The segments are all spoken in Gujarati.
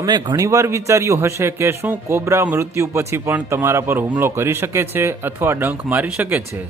તમે ઘણીવાર વિચાર્યું હશે કે શું કોબ્રા મૃત્યુ પછી પણ તમારા પર હુમલો કરી શકે છે અથવા ડંખ મારી શકે છે?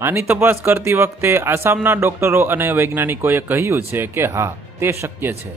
આની તપાસ કરતી વખતે આસામના ડોક્ટરો અને વૈજ્ઞાનિકોએ કહ્યું છે કે હા, તે શક્ય છે.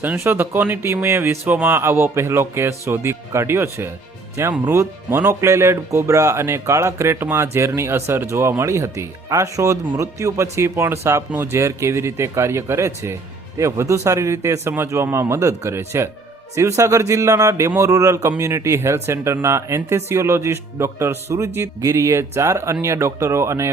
સંશોધકોની ટીમે વિશ્વમાં આવો પહેલો કેસ શોધી કાઢ્યો છે, જ્યાં મૃત મોનોક્લેલેડ કોબ્રા અને કાળા ક્રેટમાં ઝેરની અસર જોવા મળી હતી. આ શોધ મૃત્યુ પછી પણ સાપનું ઝેર કેવી રીતે કાર્ય કરે છે, તે વધુ સારી રીતે સમજવામાં મદદ કરે છે. શિવસાગર જિલ્લાના ડેમો રૂરલ કમ્યુનિટી હેલ્થ સેન્ટરના એન્થેસિયોલોજીસ્ટ ડોક્ટર સુરજીત ગિરીએ ચાર અન્ય ડોક્ટરો અને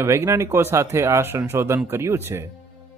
વૈજ્ઞાનિકો સાથે આ સંશોધન કર્યું છે.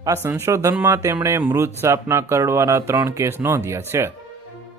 આ સંશોધનમાં તેમણે મૃત સાપના કરડવાના ત્રણ કેસ નોંધ્યા છે.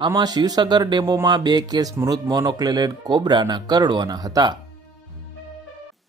આમાં શિવસાગર ડેમોમાં બે કેસ મૃત મોનોક્લેલેડ કોબ્રાના કરડવાના હતા.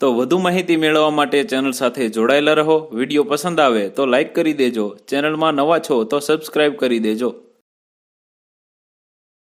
તો વધુ માહિતી મેળવવા માટે ચેનલ સાથે જોડાયેલા રહો. વીડિયો પસંદ આવે તો લાઈક કરી દેજો. ચેનલમાં નવા છો તો સબસ્ક્રાઇબ કરી દેજો.